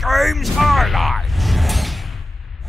game's highlights.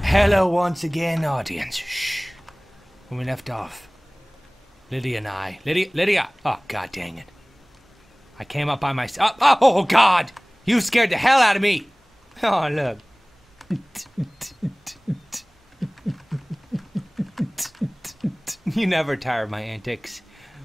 Hello once again, audience. Shh. When we left off, Lydia and I. Lydia, Lydia. Oh God, dang it! I came up by myself. Oh, oh, oh God! You scared the hell out of me. Oh look. you never tire of my antics.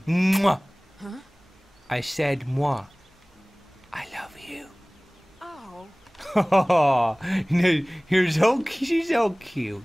Mwah. Huh? I said moi. I love you. You're so she's so cute.